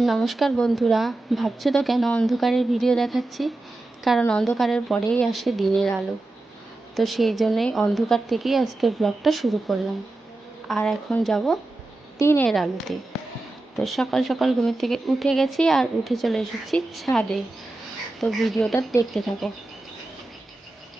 নমস্কার বন্ধুরা। ভাবছ তো কেন অন্ধকারের ভিডিও দেখাচ্ছি? কারণ অন্ধকারের পরেই আসে দিনের আলো। তো সেই জন্যই অন্ধকার থেকেই আজকের ব্লগটা শুরু করলাম। আর এখন যাব দিনের আলোতে। তো সকাল সকাল ঘুমের থেকে উঠে গেছি আর উঠে চলে এসেছি ছাদে। তো ভিডিওটা দেখতে থাকো।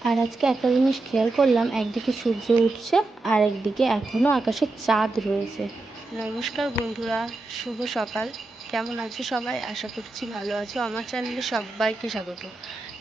আর আজকে একটা জিনিস খেয়াল করলাম, একদিকে সূর্য উঠছে আর একদিকে এখনও আকাশে চাঁদ রয়েছে। নমস্কার বন্ধুরা, শুভ সকাল। কেমন আছো সবাই? আশা করছি ভালো আছো। আমার চ্যানেলে সবাইকে স্বাগত।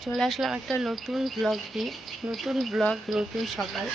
চলে আসলাম একটা নতুন ব্লগ দিয়ে নতুন ব্লগ নতুন সকাল।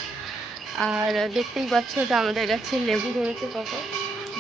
আর দেখতেই পাচ্ছ ওটা আমাদের কাছে লেবু ধরেছে কত।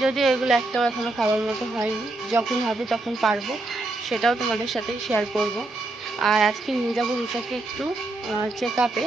যদিও এগুলো একটাও এখনও খাবার মতো হয়নি। যখন হবে তখন পারব। সেটাও তোমাদের সাথে শেয়ার করব। আর আজকে নিয়ে যাব রুষাকে একটু চেক আপে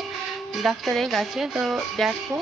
ডাক্তারের কাছে। তো দেখো,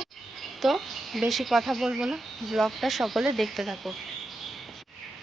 তো বেশি কথা বলব না। ব্লগটা সকলে দেখতে থাকো।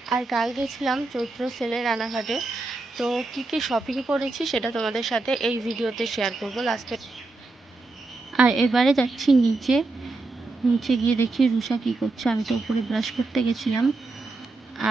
আর কাল গেছিলাম চৈত্র সেলের রানাঘাটে। তো কী কী শপিং করেছি সেটা তোমাদের সাথে এই ভিডিওতে শেয়ার করব লাস্টে আর এবারে যাচ্ছি নিচে। নিচে গিয়ে দেখি রুষা কী করছে। আমি তো উপরে ব্রাশ করতে গেছিলাম।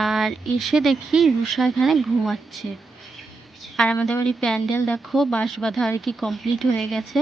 আর এসে দেখি রুষা এখানে ঘুমাচ্ছে। আর আমাদের বাড়ি প্যান্ডেল দেখো, বাঁশ বাঁধা আর কি কমপ্লিট হয়ে গেছে।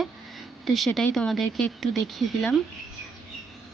তো সেটাই তোমাদেরকে একটু দেখিয়ে দিলাম।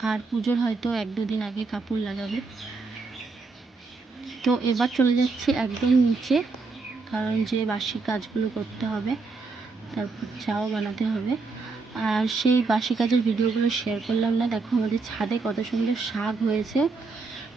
আর পুজোর হয়তো এক দুদিন আগে কাপড় লাগাবে। তো এবার চলে যাচ্ছি একদম নিচে, কারণ যে বাসি কাজগুলো করতে হবে, তারপর চাও বানাতে হবে। আর সেই বাসি কাজের ভিডিওগুলো শেয়ার করলাম না। দেখো আমাদের ছাদে কত সুন্দর শাক হয়েছে।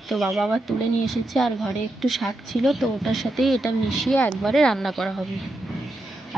তো বাবা আবার তুলে নিয়ে এসেছে, আর ঘরে একটু শাক ছিল, তো ওটার সাথেই এটা মিশিয়ে একবারে রান্না করা হবে।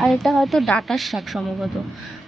আর এটা হয়তো ডাটার শাক সম্ভবত।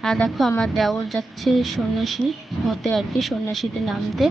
আর দেখো আমার দেওর যাচ্ছে সন্ন্যাসী, হতে আর কি সন্ন্যাসীতে নামতে।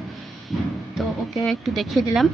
তো ওকে একটু দেখিয়ে দিলাম।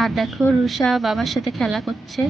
আর দেখো রুষা বাবার সাথে খেলা করছে।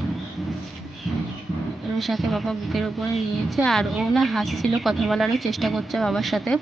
রুষাকে বাবা বুকের উপরে নিয়েছে আর ও না হাসছিল, কথা বলারও চেষ্টা করছে বাবার সাথে।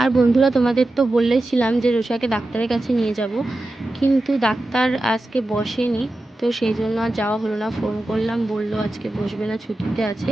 আর বন্ধুরা, তোমাদের তো বললেছিলাম যে রুষাকে ডাক্তারের কাছে নিয়ে যাব, কিন্তু ডাক্তার আজকে বসেনি, তো সেই জন্য আর যাওয়া হলো না। ফোন করলাম, বলল আজকে বসবে না, ছুটিতে আছে।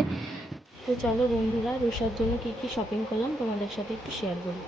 তো চলো বন্ধুরা, রুষার জন্য কী কী শপিং করলাম, তোমাদের সাথে একটু শেয়ার করি।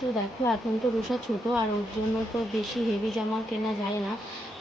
তো দেখো, এখন তো রুষা ছোটো আর ওর জন্য তো বেশি হেভি জামা কেনা যায় না।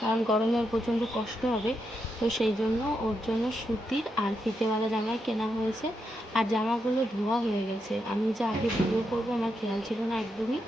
কারণ গরমে প্রচণ্ড কষ্ট হবে। তো সেই জন্য ওর জন্য সুতির আর ফিতেওয়ালা জামাই কেনা হয়েছে। আর জামাগুলো ধোয়া হয়ে গেছে। আমি যে আগে ভিডিও করব, আমার খেয়াল ছিল না একদমই।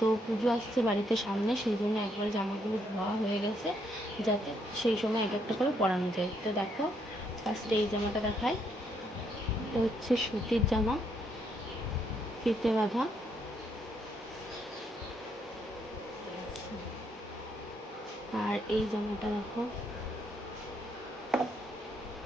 তো পুজো আসছে বাড়িতে সামনে, সেই জন্য একবার জামাগুলো ধোয়া হয়ে গেছে, যাতে সেই সময় এক একটা করে পরানো যায়। তো দেখো ফার্স্টে এই জামাটা দেখাই। তো হচ্ছে সুতির জামা ফিতে বাঁধা আর এই জামাটা দেখো।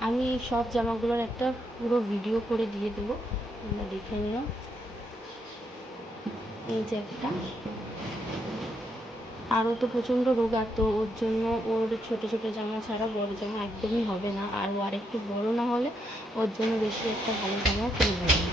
আমি সব জামাগুলোর একটা পুরো ভিডিও করে দিয়ে দেবো। তোমরা দেখে নিও। এই যে একটা। আরও তো প্রচণ্ড রোগা তো ওর জন্য ওর ছোট ছোট জামা ছাড়া বড় জামা একদমই হবে না। আর ও আরেকটু বড় না হলে ওর জন্য বেশি একটা ভালো জামা কিনে হবে না।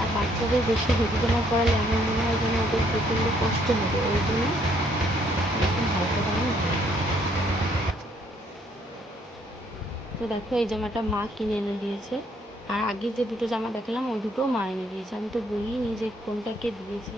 আর বাচ্চাদের বেশি হেভি জামা পরালে আমার মনে হয় যেন ওদের প্রচণ্ড কষ্ট হবে। ওই জন্য তো দেখো, এই জামাটা মা কিনে এনে দিয়েছে। আর আগে যে দুটো জামা দেখালাম, ওই দুটো মা এনে দিয়েছে। আমি তো বলিনি যে কোনটা কে দিয়েছে।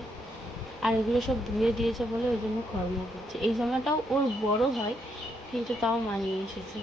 আর এগুলো সব ধুয়ে দিয়েছে বলে ওই জন্য খরমা করছে। এই জামাটাও ওর বড় হয় কিন্তু তাও মা নিয়ে এসেছে।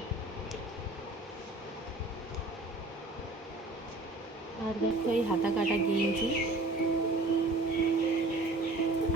আর দেখো, এই হাতা কাটা গেঞ্জি।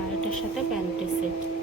আর এটার সাথে প্যান্টের সেট।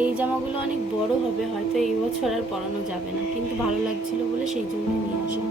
এই জামাগুলো অনেক বড় হবে, হয়তো এই বছর আর পরানো যাবে না। কিন্তু ভালো লাগছিল বলে সেই জন্য নিয়ে আসা।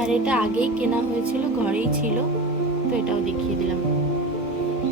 আর এটা আগেই কেনা হয়েছিল, ঘরেই ছিল, তো এটাও দেখিয়ে দিলাম।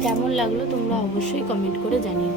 কেমন লাগল তোমরা অবশ্যই কমেন্ট করে জানিও।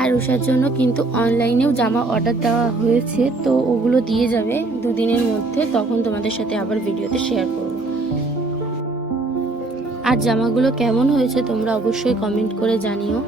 আর উষার জন্য কিন্তু অনলাইনেও জামা অর্ডার দেওয়া হয়েছে, তো ওগুলো দিয়ে যাবে দুদিনের মধ্যে, তখন তোমাদের সাথে আবার ভিডিওতে শেয়ার করব। আর জামাগুলো কেমন হয়েছে তোমরা অবশ্যই কমেন্ট করে জানিও।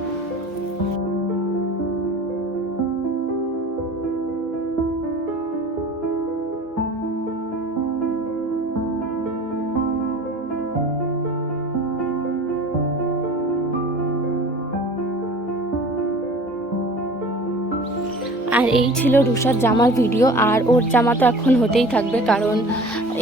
আর এই ছিল রুষার জামার ভিডিও, আর ওর জামা তো এখন হতেই থাকবে, কারণ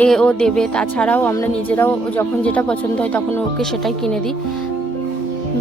এ ও দেবে। তাছাড়াও আমরা নিজেরাও যখন যেটা পছন্দ হয় তখন ওকে সেটাই কিনে দিই।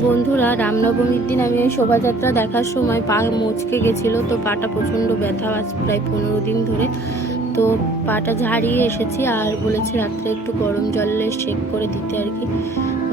বন্ধুরা, রামনবমীর দিন আমি শোভাযাত্রা দেখার সময় পা মুচকে গেছিল, তো পাটা প্রচণ্ড ব্যথা, আজ প্রায় পনেরো দিন ধরে। তো পাটা ঝাড়িয়ে এসেছি, আর বলেছে রাত্রে একটু গরম জলে শেক করে দিতে আর কি।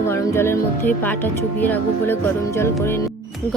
গরম জলের মধ্যেই পাটা চুবিয়ে রাখব বলে গরম জল করে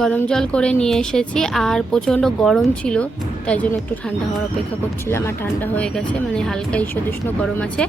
গরম জল করে নিয়ে এসেছি আর প্রচণ্ড গরম ছিল, তাই জন্য একটু ঠান্ডা হওয়ার অপেক্ষা করছিলাম আর ঠান্ডা হয়ে গেছে মানে হালকা ঈষদুষ্ণ গরম আছে।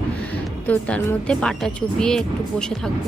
তো তার মধ্যে পাটা চুপিয়ে একটু বসে থাকব।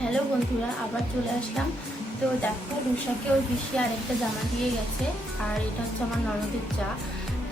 হ্যালো বন্ধুরা, আবার চলে আসলাম। তো দেখো রুষাকে ওই পিসি আরেকটা জামা দিয়ে গেছে, আর এটা হচ্ছে আমার ননদের চা।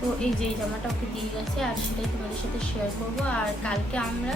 তো এই যে জামাটা ওকে দিয়ে গেছে, আর সেটাই তোমাদের সাথে শেয়ার করব। আর কালকে আমরা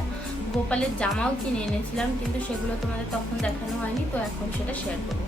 গোপালের জামাও কিনে এনেছিলাম, কিন্তু সেগুলো তোমাদের তখন দেখানো হয়নি, তো এখন সেটা শেয়ার করব।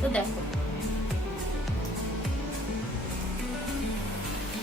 তো দেখো।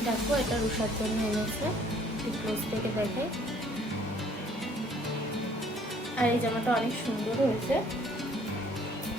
দেখো, এটা রুষার জন্য এনেছে ক্লোজ থেকে দেখাই। আর এই জামাটা অনেক সুন্দর হয়েছে।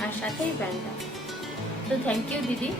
আর সাথে এই প্যান্টটা তো থ্যাংক ইউ দিদি।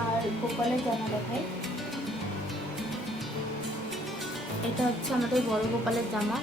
আর গোপালের জামা দেখাই। এটা হচ্ছে আমাদের বড় গোপালের জামা।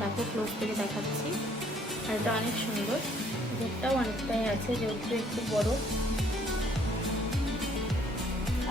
দেখো ক্লোজ থেকে দেখাচ্ছি। আর এটা অনেক সুন্দর। জেটটাও অনেকটাই আছে, যেহেতু একটু বড়।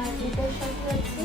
আর এটার সাথে আছে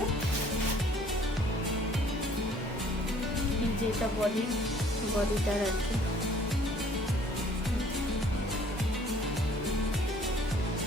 যেটা বডি বডিটার আর কি।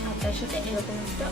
আর তার সাথে এরকম একটা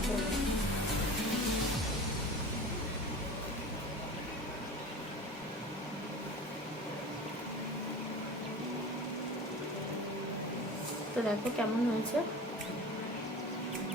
তো দেখো কেমন হয়েছে?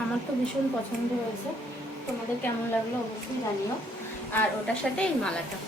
আমার তো ভীষণ পছন্দ হয়েছে। তোমাদের কেমন লাগল অবশ্যই জানিও। আর ওটার সাথে এই মালাটা।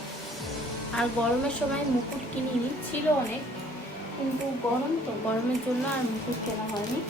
আর গরমের সময় মুকুট কিনিনি ছিল অনেক, কিন্তু গরম তো, গরমের জন্য আর মুকুট কেনা হয়নি।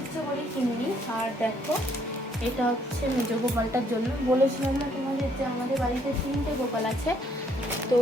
ইচ্ছে করে কিনিনি আর দেখো, এটা হচ্ছে মেজ গোপালটার জন্য। বলেছিলাম না তোমাদের যে আমাদের বাড়িতে তিনটে গোপাল আছে? তো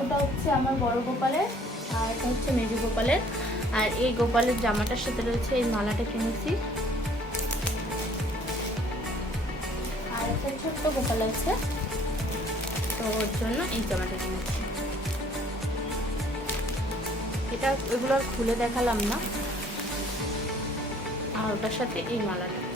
ওটা হচ্ছে আমার বড় গোপালের আর এটা হচ্ছে মেজ গোপালের। আর এই গোপালের জামাটার সাথে রয়েছে এই মালাটা কিনেছি। আর একটা ছোট্ট গোপাল আছে। তো ওর জন্য এই জামাটা কিনেছি। এটা এগুলো আর খুলে দেখালাম না। আর ওটার সাথে এই মালাটা।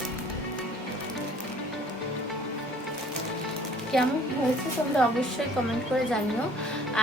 কেমন হয়েছে তোমরা অবশ্যই কমেন্ট করে জানিও।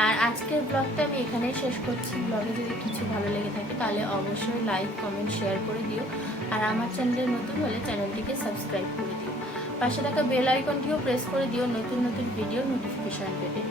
আর আজকের ব্লগটা আমি এখানেই শেষ করছি। ব্লগে যদি কিছু ভালো লেগে থাকে তাহলে অবশ্যই লাইক কমেন্ট শেয়ার করে দিও। আর আমার চ্যানেলে নতুন হলে চ্যানেলটিকে সাবস্ক্রাইব করে দিও। পাশে থাকা বেল আইকনটিও প্রেস করে দিও নতুন নতুন ভিডিও নোটিফিকেশান পেতে।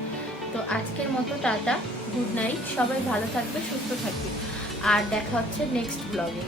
তো আজকের মতো টাটা গুড নাইট সবাই ভালো থাকবে, সুস্থ থাকবে। আর দেখা হচ্ছে নেক্সট ব্লগে